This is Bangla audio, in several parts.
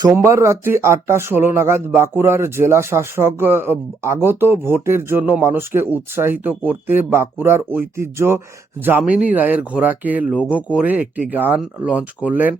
সোমবার রাত্রি আটটা ষোলো নাগাদ বাঁকুড়ার জেলা শাসক আগত ভোটের জন্য মানুষকে উৎসাহিত করতে বাঁকুড়ার ঐতিহ্য যামিনী রায়ের ঘোড়াকে লোগো করে একটি গান লঞ্চ করলেন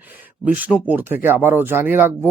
বিষ্ণুপুর থেকে। আবারও জানিয়ে রাখব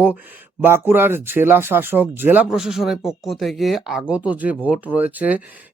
বাঁকুড়ার জেলা শাসক জেলা প্রশাসনের পক্ষ থেকে আগত যে ভোট রয়েছে,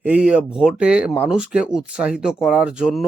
এই ভোটে মানুষকে উৎসাহিত করার জন্য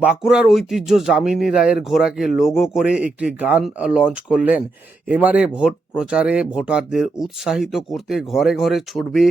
বাঁকুড়ার ঐতিহ্য যামিনী রায়ের ঘোড়াকে লোগো করে একটি গান লঞ্চ করলেন। এবারে ভোট প্রচারে ভোটারদের উৎসাহিত করতে ঘরে ঘরে ছুটবে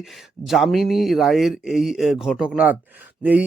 যামিনী রায়ের এই ঘটকনাথ। এই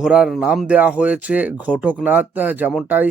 ঘোড়ার নাম দেয়া হয়েছে ঘটকনাথ, যেমনটাই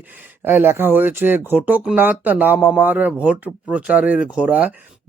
লেখা হয়েছে, ঘটকনাথ নাম আমার ভোট প্রচারের ঘোড়া।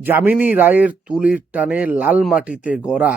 যামিনী রায়ের তুলির টানে লাল মাটিতে গড়া।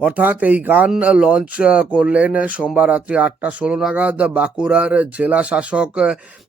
অর্থাৎ এই গান লঞ্চ করলেন সোমবার রাত্রি আটটা ষোলো নাগাদ বাঁকুড়ার জেলা শাসক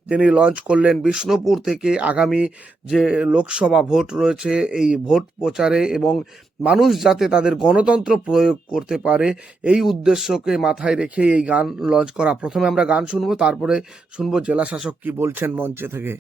তিনি লঞ্চ করলেন বিষ্ণুপুর থেকে আগামী যে লোকসভা ভোট রয়েছে, এই ভোট প্রচারে এবং মানুষ যাতে তাদের গণতন্ত্র প্রয়োগ করতে পারে, এই উদ্দেশ্যকে মাথায় রেখে এই গান লঞ্চ করা। প্রথমে আমরা গান শুনব, তারপরে শুনব জেলা শাসক কি বলছেন মঞ্চে থেকে।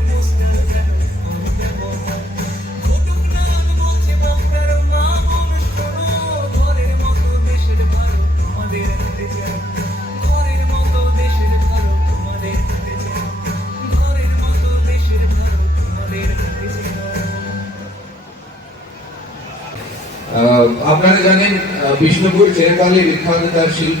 আপনারা জানেন বিষ্ণুপুর চিরকালই বিখ্যাত তার শিল্প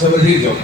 সমৃদ্ধির জন্য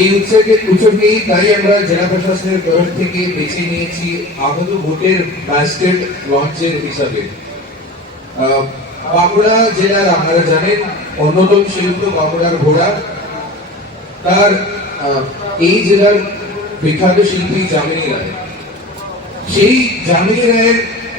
এই উৎসবকে উৎসবকেই তাই আমরা জেলা প্রশাসনের তরফ থেকে বেছে নিয়েছি আগত ভোটের ব্যাস্কেট লঞ্চের হিসাবে। বাঁকুড়া জেলার আপনারা জানেন, অন্যতম শিল্প বাঁকুড়ার ঘোড়া। তার এই জেলার বিখ্যাত শিল্পী যামিনী রায়। সেই জামিনী রায়ের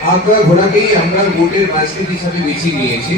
আঁকা ঘোড়াকেই আমরা ভোটের বাস্কেট হিসাবে বেছে নিয়েছি।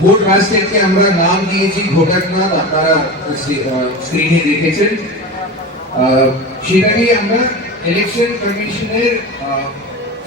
ভোট বাস্কেটকে আমরা নাম দিয়েছি ঘোটাকনাথ আপনারা স্ক্রিনে দেখেছেন। সেটাকেই আমরা ইলেকশন কমিশনের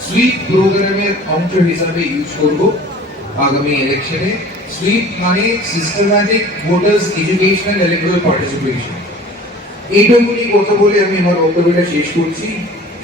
সুইপ প্রোগ্রামের অংশ হিসাবে ইউজ করব আগামী ইলেকশনে সুইপ মানে systematic voters educational electoral participation এইটুকুনি কথা বলে আমি আমার বক্তব্যটা শেষ করছি।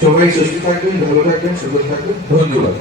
সবাই সুস্থ থাকবেন ভালো থাকবেন সুস্থ থাকবেন। ধন্যবাদ।